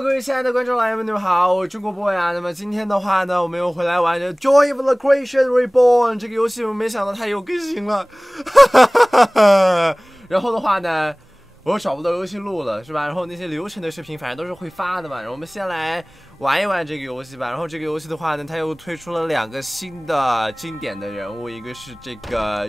各位亲爱的观众老爷们，你们好，我是中国 boy 啊。那么今天的话呢，我们又回来玩《Joy of the Creation Reborn》这个游戏，我没想到它又更新了。哈哈哈哈然后的话呢，我又找不到游戏录了，是吧？然后那些流程的视频，反正都是会发的嘛。然后我们先来玩一玩这个游戏吧。然后这个游戏的话呢，它又推出了两个新的经典的人物，一个是这个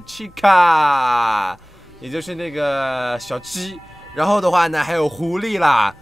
Chica，也就是那个小鸡。然后的话呢，还有狐狸啦。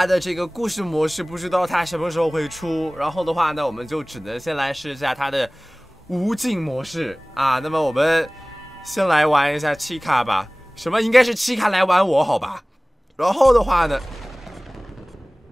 它的这个故事模式不知道它什么时候会出，然后的话呢，我们就只能先来试一下它的无尽模式啊。那么我们先来玩一下七卡吧，什么应该是七卡来玩我好吧？然后的话呢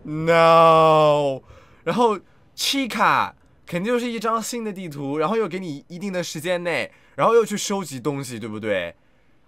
，no，然后七卡肯定就是一张新的地图，然后又给你一定的时间内，然后又去收集东西，对不对？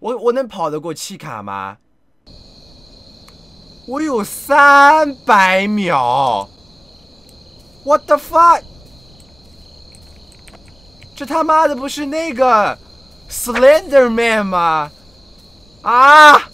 我我能跑得过七卡吗？我有三百秒，What the fuck？这他妈的不是那个 Slender Man 吗？啊！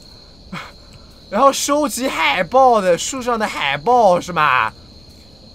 然后收集海报的树上的海报是吗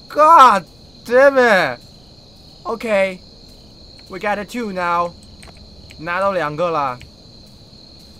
？God damn it！OK，we got two now，拿到两个了。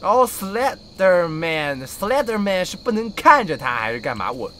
然后 Slenderman，Slenderman 是不能看着他还是干嘛？我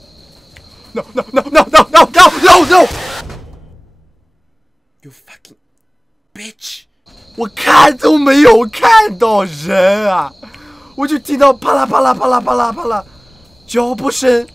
No No No No No No No No No！You fucking bitch！我看都没有看到人啊，我就听到啪啦啪啦啪啦啪啦啪啦脚步声，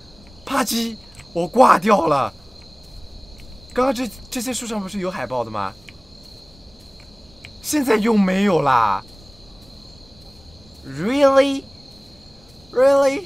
啪叽，我挂掉了。刚刚这这些树上不是有海报的吗？现在又没有啦。Really, really？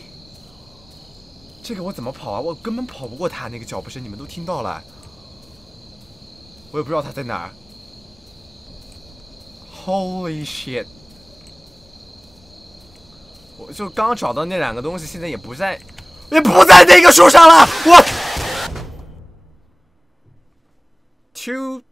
这个我怎么跑啊？我根本跑不过他那个脚步声，你们都听到了。我也不知道他在哪儿。Holy shit！我就刚找到那两个东西，现在也不在，也不在那个树上了。我 two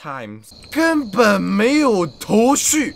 times 根本没有头绪。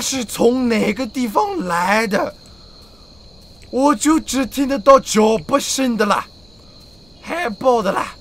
是从哪个地方来的？我就只听得到脚步声的啦，海报的啦。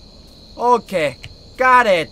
OK，got it。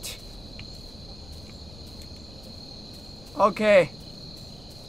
OK，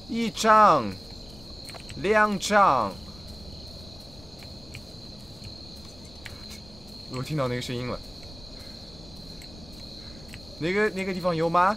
一张，两张。我听到那个声音了。那个那个地方有吗？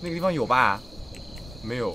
那个地方有吧？没有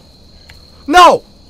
，No，No，No，No，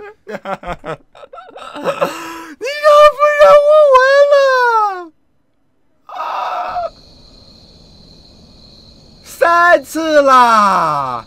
你让不让我玩了？三次啦，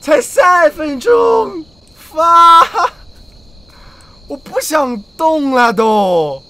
才三分钟，发，我不想动了都，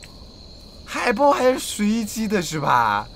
海报还是随机的是吧？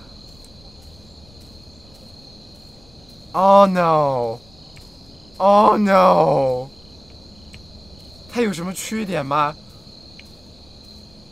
？Oh no! Oh no! 他有什么缺点吗？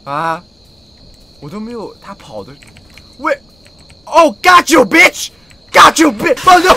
啊？我都没有他跑的。喂！Oh, got you, bitch! Got you, bitch! 放手！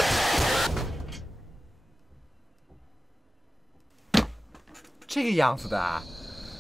这个样子的啊？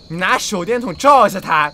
你拿手电筒照一下他，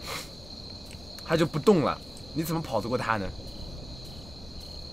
他就不动了。你怎么跑得过他呢？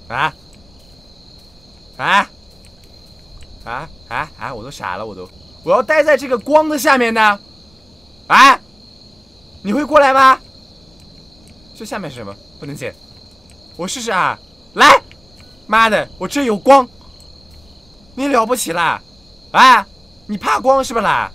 啊？啊啊啊啊！我都傻了，我都，我要待在这个光的下面呢。啊，你会过来吗？这下面是什么？不能进。我试试啊！来，妈的，我这有光。你了不起啦？啊，你怕光是不啦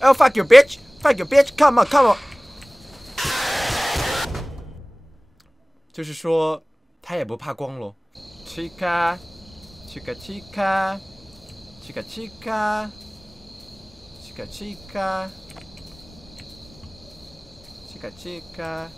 ？Oh fuck you bitch! Fuck you bitch! Come on, come on！就是说，他也不怕光喽。Chica, chica chica, chica chica, chica chica, chica chica,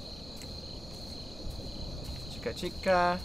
chica chica.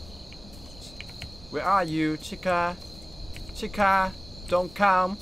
Where are you, chica? Chica, don't come,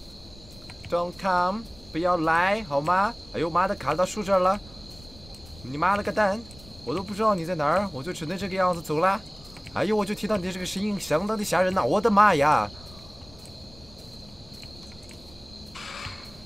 don't come，不要来好吗？哎呦妈的，卡到树这儿了！你妈了个蛋！我都不知道你在哪儿，我就只能这个样子走了。哎呦！我就听到你的这个声音相当的吓人呐！我的妈呀！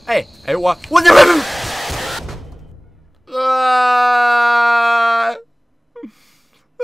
哎哎，我我这啊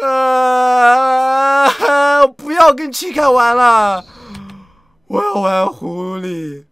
啊！不要跟七凯玩了，我要玩狐狸，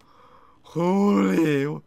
狐狸，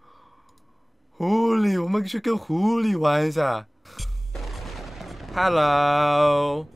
狐狸，我们去跟狐狸玩一下。Hello，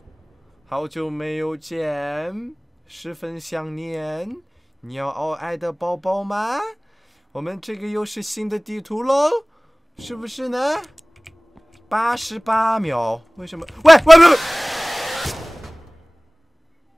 好久没有见，十分想念。你要我爱的宝宝吗？我们这个又是新的地图喽，是不是呢？八十八秒，为什么？喂喂喂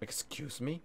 ！Excuse me？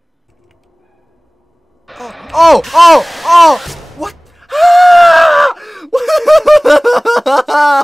哦哦哦哦！我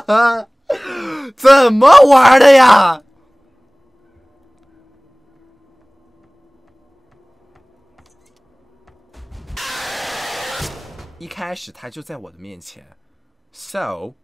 啊！怎么玩的呀？一开始他就在我的面前，so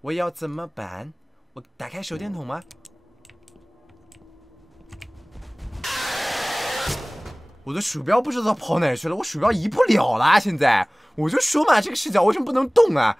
我要怎么办？我打开手电筒吗？我的鼠标不知道跑哪去了，我鼠标移不了了。现在我就说嘛，这个视角为什么不能动啊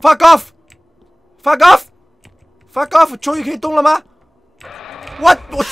？Fuck off！Fuck off！Fuck off！终于可以动了吗？我我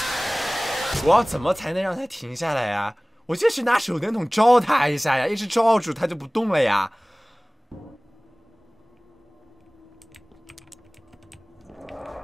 我要怎么才能让它停下来呀？我就是拿手电筒照他一下呀，一直照住他就不动了呀。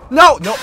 No no，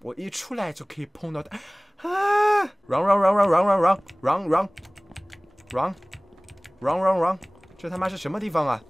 我一出来就可以碰到他。啊！Run run run run run run run run run run run run run，这他妈是什么地方啊？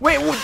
喂我。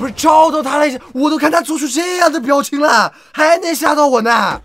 不是照到他了，我都看他做出这样的表情了，还能吓到我呢？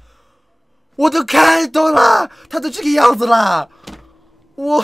我都看到了，他都这个样子了。我，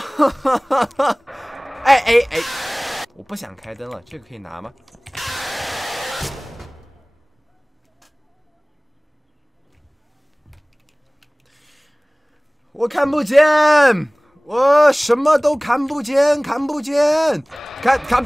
哎哎哎，我不想开灯了，这个可以拿吗？我看不见，我什么都看不见，看不见，看看。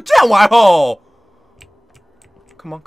哦，这样玩哦！Come on！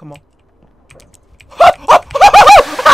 哈哈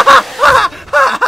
哈哈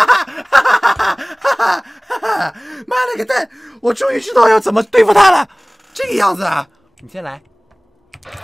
哈哈哈哈！妈了个蛋！我终于知道要怎么对付他了。这个样子啊，你先来。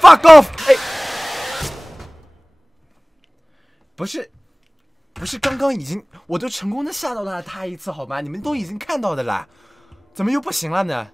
Fuck off！哎，不是，不是，刚刚已经我都成功的吓到了他一次，好吗？你们都已经看到的啦，怎么又不行了呢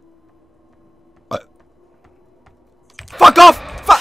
？Fuck off！fuck！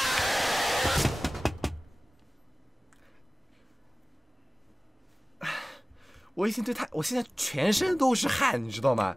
我已经对他，我现在全身都是汗，你知道吗？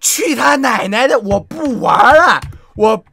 去他奶奶的！我不玩了，我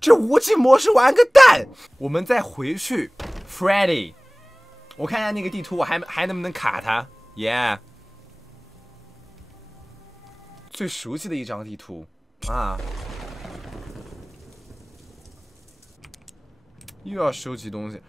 这无尽模式玩个蛋！我们再回去，Freddy，我看一下那个地图，我还还能不能卡他？Yeah。最熟悉的一张地图啊！又要收集东西，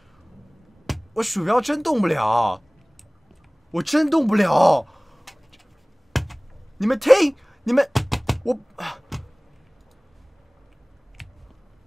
我鼠标真动不了，我真动不了。你们听，你们，我，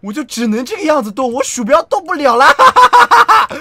我就只能这个样子动，我鼠标动不了了。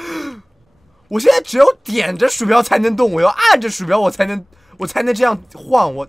我现在只有点着鼠标才能动，我要按着鼠标我才能，我才能这样晃我。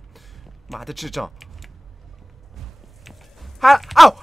妈的智障！还哦，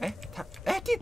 哎，他哎地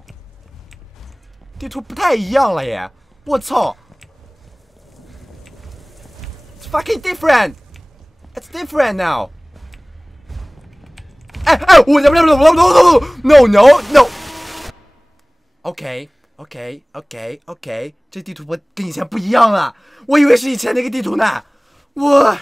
地图不太一样了耶！我操！It's fucking different. It's different now. 哎哎，我不不不不不不 no no no. OK OK OK OK，这地图不跟以前不一样了，我以为是以前那个地图呢，我。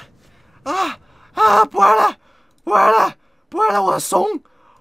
啊啊！不玩了，不玩了，不玩了！我怂！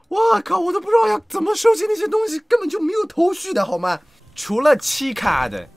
我靠！我都不知道要怎么收集那些东西，根本就没有头绪的好吗？除了七卡的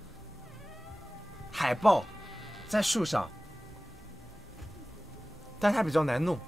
海报在树上，但它比较难弄。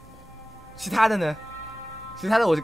其他的呢？其他的我就……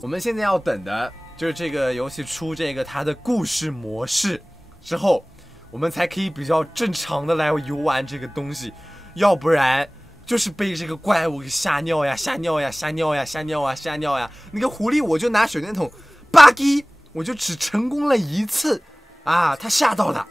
我们现在要等的就是这个游戏出这个它的故事模式之后。我们才可以比较正常的来游玩这个东西，要不然就是被这个怪物给吓尿呀、吓尿呀、吓尿呀、吓尿啊、吓尿呀。那个狐狸，我就拿手电筒，吧唧，我就只成功了一次啊，他吓到了，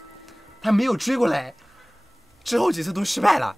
他没有追过来，之后几次都失败了，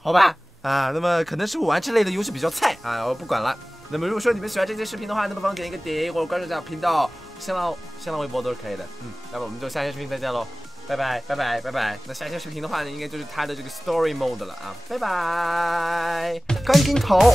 好吧？啊，那么可能是我玩这类的游戏比较菜啊，我不管了。那么如果说你们喜欢这期视频的话，那么帮点一个点或者关注一下频道，新浪新浪微博都是可以的。嗯，那么我们就下期视频再见喽，拜拜拜拜拜拜。那下期视频的话呢，应该就是他的这个 story mode 了啊，拜拜。赶紧逃，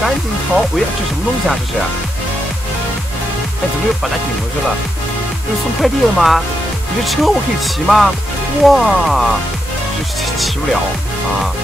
赶紧逃！喂，这什么东西啊？这是？哎，怎么又把他顶回去了？这是送快递的吗？你这车我可以骑吗？哇，这骑不了啊。